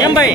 ఏం భయ్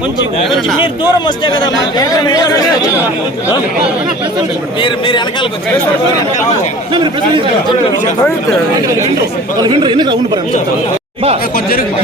కొంచెం కొంచెం మీరు దూరం వస్తే కదా మీరు మీరు వెనకాలకు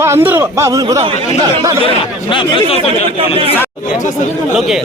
అందరూ ఓకే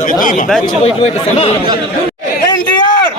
ఎన్టీఆర్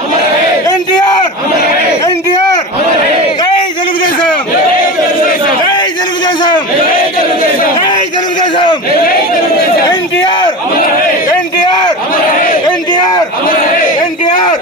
ఎన్టీఆర్ ఎన్టీఆర్ జై తెలుగుదేశం జై తెలుగుదేశం జై తెలుగుదేశం ఎన్టీఆర్ ఎన్టీఆర్ ఎన్టీఆర్ ఎన్టీఆర్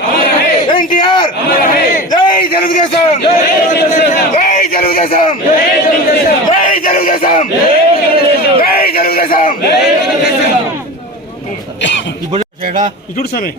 ఎన్టీఆర్ జై తెలుగుదేశం జై తెలుగుదేశం జై తెలుగుదేశం! జై తెలుగుదేశం! చూడు స్వామి.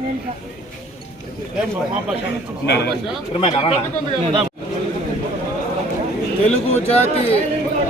తెలుగు జాతి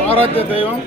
ఆరాధ్య దైవం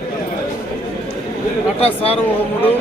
నట సార్వభౌముడు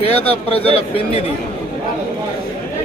పేద ప్రజల పెన్నిది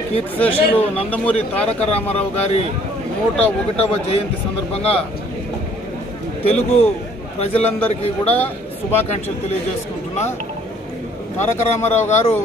కీర్తిశేషులు నందమూరి తారక రామారావు గారి నూట ఒకటవ జయంతి సందర్భంగా తెలుగు ప్రజలందరికీ కూడా శుభాకాంక్షలు తెలియజేసుకుంటున్నా. తారక రామారావు గారు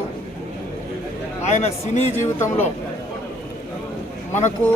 ఆయన సినీ జీవితంలో మనకు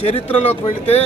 చరిత్రలోకి వెళితే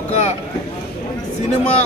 ఒక సినిమా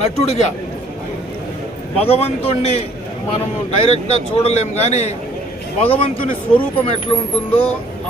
నటుడిగా భగవంతుణ్ణి మనము డైరెక్ట్గా చూడలేం కానీ భగవంతుని స్వరూపం ఎట్లా ఉంటుందో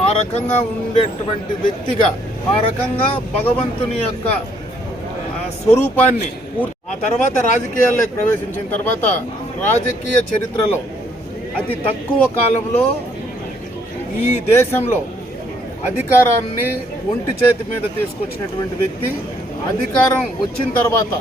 ఆ రకంగా ఉండేటువంటి వ్యక్తిగా ఆ రకంగా భగవంతుని యొక్క స్వరూపాన్ని పూర్తి ఆ తర్వాత రాజకీయాల్లోకి ప్రవేశించిన తర్వాత రాజకీయ చరిత్రలో అతి తక్కువ కాలంలో ఈ దేశంలో అధికారాన్ని ఒంటి చేతి మీద తీసుకొచ్చినటువంటి వ్యక్తి అధికారం వచ్చిన తర్వాత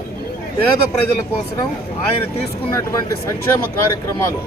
పేద ప్రజల కోసం ఆయన తీసుకున్నటువంటి సంక్షేమ కార్యక్రమాలు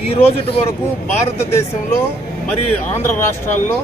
ఈ రోజుటి వరకు భారతదేశంలో మరి ఆంధ్ర రాష్ట్రాల్లో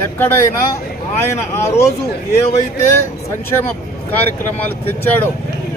ఎక్కడైనా ఆయన ఆ రోజు ఏవైతే సంక్షేమ కార్యక్రమాలు తెచ్చాడో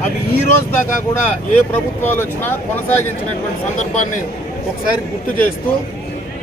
అవి ఈ రోజు దాకా కూడా ఏ ప్రభుత్వాలు వచ్చినా కొనసాగించినటువంటి సందర్భాన్ని ఒకసారి గుర్తు చేస్తూ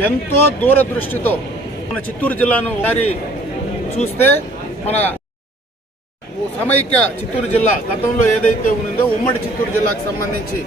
ఎంతో దూరదృష్టితో మన చిత్తూరు జిల్లాను ఒకసారి చూస్తే మన సమైక్య చిత్తూరు జిల్లా గతంలో ఏదైతే ఉందో ఉమ్మడి చిత్తూరు జిల్లాకు సంబంధించి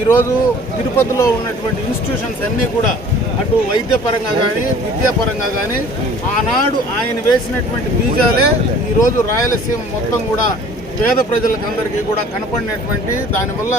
ఈరోజు తిరుపతిలో ఉన్నటువంటి ఇన్స్టిట్యూషన్స్ అన్నీ కూడా అటు వైద్యపరంగా కానీ విద్యాపరంగా కానీ ఆనాడు ఆయన వేసినటువంటి బీజాలే ఈరోజు రాయలసీమ మొత్తం కూడా పేద ప్రజలకు అందరికీ కూడా కనపడినటువంటి దానివల్ల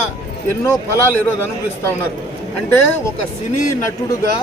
ఎన్నో ఫలాలు ఈరోజు అనుభవిస్తూ ఉన్నారు. అంటే ఒక సినీ నటుడుగా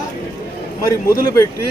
మరి మొదలుపెట్టి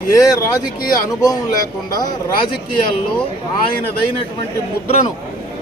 ఏ రాజకీయ అనుభవం లేకుండా రాజకీయాల్లో ఆయనదైనటువంటి ముద్రను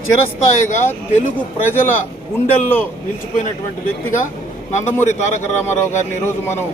చిరస్థాయిగా తెలుగు ప్రజల గుండెల్లో నిలిచిపోయినటువంటి వ్యక్తిగా నందమూరి తారక రామారావు గారిని ఈరోజు మనం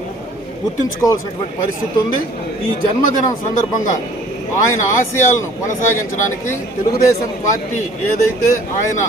గుర్తుంచుకోవాల్సినటువంటి పరిస్థితి ఉంది. ఈ జన్మదినం సందర్భంగా ఆయన ఆశయాలను కొనసాగించడానికి తెలుగుదేశం పార్టీ ఏదైతే ఆయన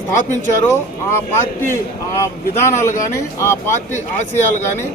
స్థాపించారో ఆ పార్టీ ఆ విధానాలు కానీ ఆ పార్టీ ఆశయాలు కానీ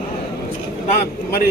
మరి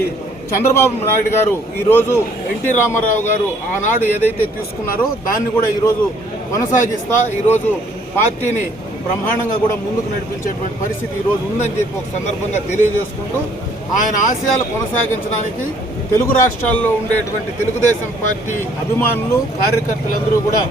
చంద్రబాబు నాయుడు గారు ఈరోజు ఎన్టీ రామారావు గారు ఆనాడు ఏదైతే తీసుకున్నారో దాన్ని కూడా ఈరోజు కొనసాగిస్తా ఈరోజు పార్టీని బ్రహ్మాండంగా కూడా ముందుకు నడిపించేటువంటి పరిస్థితి ఈరోజు ఉందని చెప్పి ఒక సందర్భంగా తెలియజేసుకుంటూ ఆయన ఆశయాలు కొనసాగించడానికి తెలుగు రాష్ట్రాల్లో ఉండేటువంటి తెలుగుదేశం పార్టీ అభిమానులు కార్యకర్తలందరూ కూడా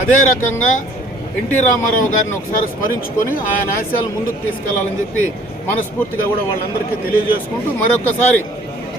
అదే రకంగా ఎన్టీ రామారావు గారిని ఒకసారి స్మరించుకొని ఆయన ఆశయాలు ముందుకు తీసుకెళ్ళాలని చెప్పి మనస్ఫూర్తిగా కూడా వాళ్ళందరికీ తెలియజేసుకుంటూ మరొకసారి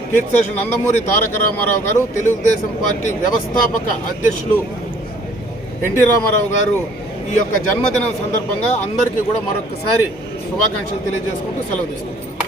కీర్తిశేషు నందమూరి తారక రామారావు గారు తెలుగుదేశం పార్టీ వ్యవస్థాపక అధ్యక్షులు ఎన్టీ రామారావు గారు ఈ యొక్క జన్మదినం సందర్భంగా అందరికీ కూడా మరొకసారి శుభాకాంక్షలు తెలియజేసుకుంటూ సెలవు తీసుకుంటాం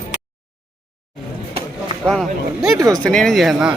లేట్గా వస్తే నేనేం చేయాలన్నా?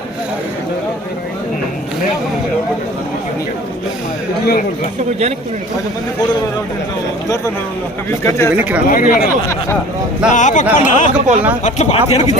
వెనక్కి?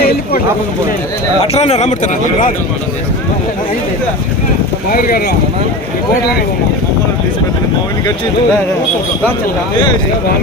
అట్లా రమ్ముతారు రాదు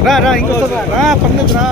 రా రా ఇంకో రా. పర్లేదు రా.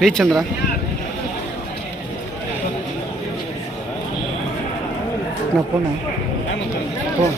ವಿ ಚಂದ್ರ ನಾ ಫೋನ್ ಫೋನ್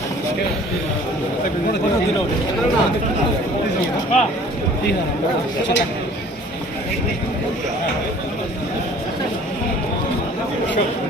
Sure.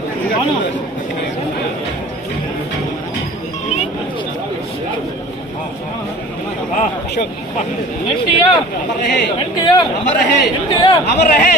अमर रहे अमर रहे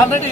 ऑलरेडी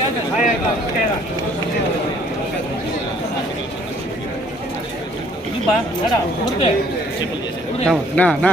ना ना